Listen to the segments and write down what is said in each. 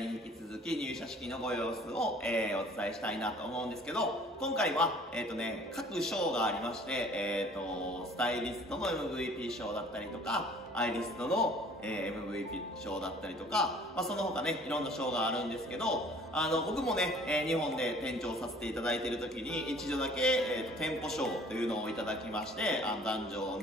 に引き続き入社式のご様子を、えー、お伝えしたいなと思うんですけど今回は、えーとね、各賞がありまして、えーと、スタイリストの MVP 賞だったりとかアイリストの、え、MVP 賞だったりとか、まあ、その他ねいろんな賞があるんですけどあの僕もね、え、日本で店長させていただいている時に一度だけ、えーと、店舗賞というのをいただきましてあの男女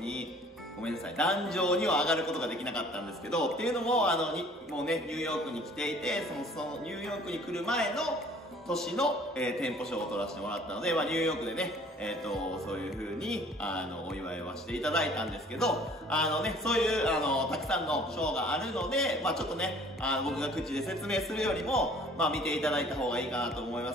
にごめんなさい。壇上には上がることができなかったんですけどっていうのもあのにもうねニューヨークに来ていてそのそのニューヨークに来る前の年の、えー、店舗賞を取らせてもらったので、まあ、ニューヨークでね、えーと、そういう風にあのお祝いはしていただいたんですけどあの、ね、そういうあのたくさんの賞があるので、まあ、ちょっとねあの僕が口で説明するよりも、まあ、見ていただいた方がいいかなと思いま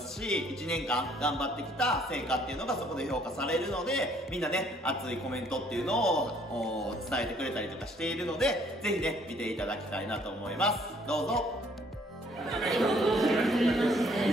すし1年間頑張ってきた成果っていうのがそこで評価されるのでみんなね熱いコメントっていうのを伝えてくれたりとかしているのでぜひね見ていただきたいなと思います。どうぞ。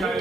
松井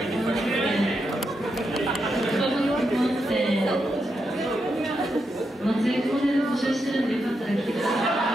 コーデで募集してるん。でよかったら来てください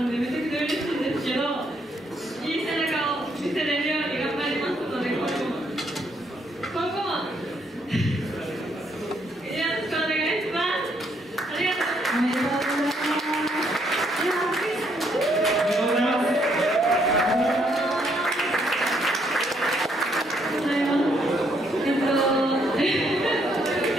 Andremente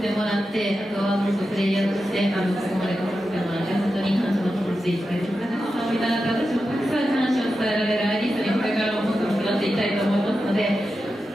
てもらって、あとはもっとプレイヤーとして、あのここまで頑張ってもらって、本当に感謝の気持ちいっぱいです、私もたくさん感謝を伝えられるアイリストにこれからももっと育っていきたいと思いますので、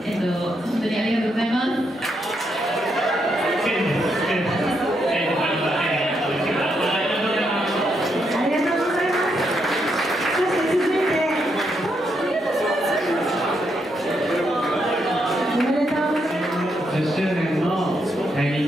えっと、本当にありがとうございます。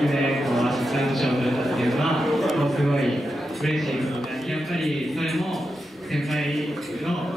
でこうアシスタント賞を取れたっていうのはもうすごい嬉しいことでやっぱりそれも先輩の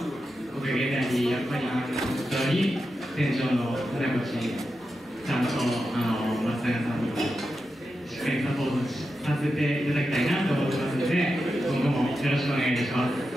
おかげでありやっぱり本当に店長の金越ちゃんとあの松永さんにもしっかりサポートさせていただきたいなと思ってますので今後もよろしくお願いいたします。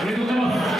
とうございます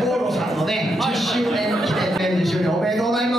郷路さんのね、10周年記念で、10周年おめでとうございます。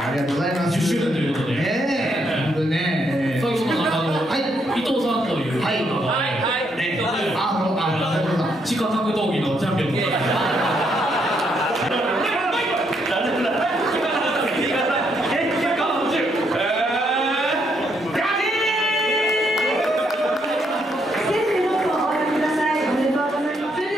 ありがとうございます。10周年ということで。ね本当にね。最後のあの、はい、伊藤さんという方が、はい、はい、はい、ね、あ、あ、あ、あ、地下格闘技のチャンピオン。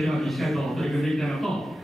で立てるようにしっかりと取り組んでいきたいのと。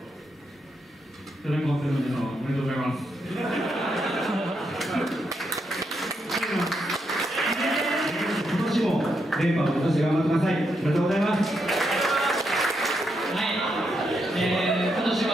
世代コンセルの皆様おめでとうございます今年も連覇を目指して頑張ってください。おめでとうございます。はい、えー、今年は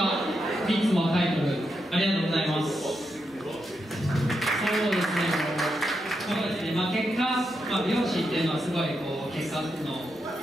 3つもタイトルありがとうございます。そうですね、そうですね、まあ、結果、まあ、美容師っていうのはすごいこう結果っていうのを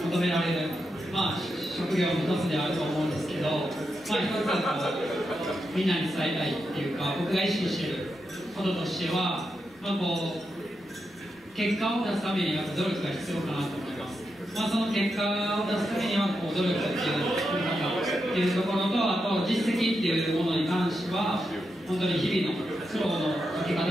求められる、まあ、職業の一つであると思うんですけど、まあ、一つはこうみんなに伝えたいっていうか、僕が意識してることとしては、まあ、こう結果を出すためにやっぱ努力が必要かなと思います。まあ、その結果を出すためにはこう努力っていうのっていうところとあと実績っていうものに関しては本当に日々の苦労のかけ方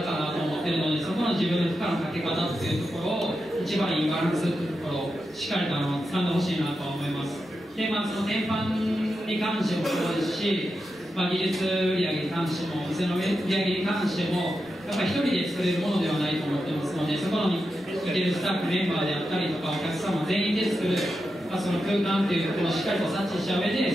かなと思ってるのでそこの自分の負荷のかけ方っていうところを一番いいバランスっていうところをしっかりとあの掴んでほしいなと思いますでまあその天板に関してもそうですし、まあ、技術売上に関してもお店の売上に関してもやっぱり一人で作れるものではないと思ってますのでそこにいてるスタッフメンバーであったりとかお客様全員で作る、まあ、その空間っていうところをしっかりと察知した上で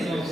そう、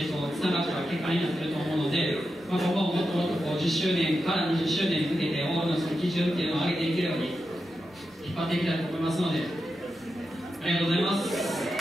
えっと、つながった結果になってると思うので、まあ、今後ももっともっとこう10周年から20周年に向けてオールのその基準っていうのを上げていけるように引っ張っていきたいと思いますのでありがとうございます。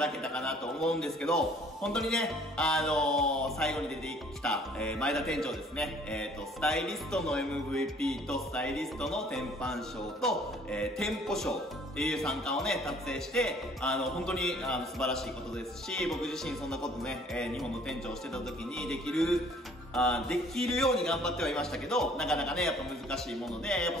だけたかなと思うんですけど本当にね、あのー最後に出てきた、えー前田店長ですね、えーとスタイリストの MVP とスタイリストの天板賞と、えー店舗賞っていう参加をね達成してあの本当にあの素晴らしいことですし僕自身そんなことね、え日本の店長をしてた時にできるあできるように頑張ってはいましたけどなかなかねやっぱ難しいものでやっぱ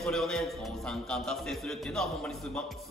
それをねその三冠達成するっていうのはほんまにす,、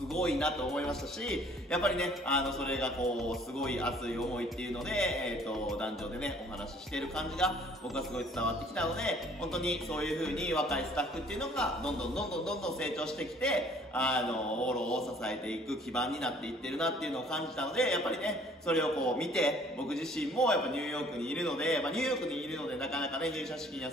ごいなと思いましたしやっぱりねあのそれがこうすごい熱い思いっていうので、えー、と男女でねお話ししている感じが僕はすごい伝わってきたので本当にそういう風に若いスタッフっていうのがどんどんどんどんどんどん成長してきてあのオーロを支えていく基盤になっていってるなっていうのを感じたのでやっぱりねそれをこう見て僕自身もやっぱニューヨークにいるので、まあ、ニューヨークにいるのでなかなかね入社式には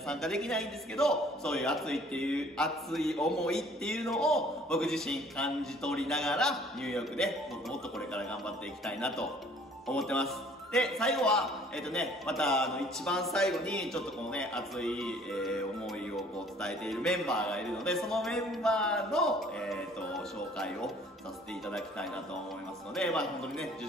参加できないんですけどそういう熱いっていう熱い思いっていうのを僕自身感じ取りながらニューヨークでもっともっとこれから頑張っていきたいなと思ってます。で最後は、えっとね、またあの一番最後にちょっとこのね熱い、えー思いを伝えているメンバーがいるのでそのメンバーの、えー、と紹介をさせていただきたいなと思いますので、まあ、本当にね10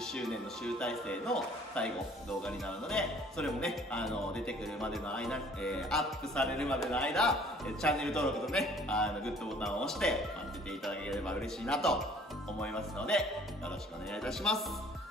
周年の集大成の最後動画になるのでそれもねあの出てくるまでの間、えーアップされるまでの間チャンネル登録とねあのグッドボタンを押して待ってていただければ嬉しいなと思いますのでよろしくお願いいたします。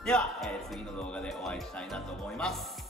では、えー次の動画でお会いしたいなと思います。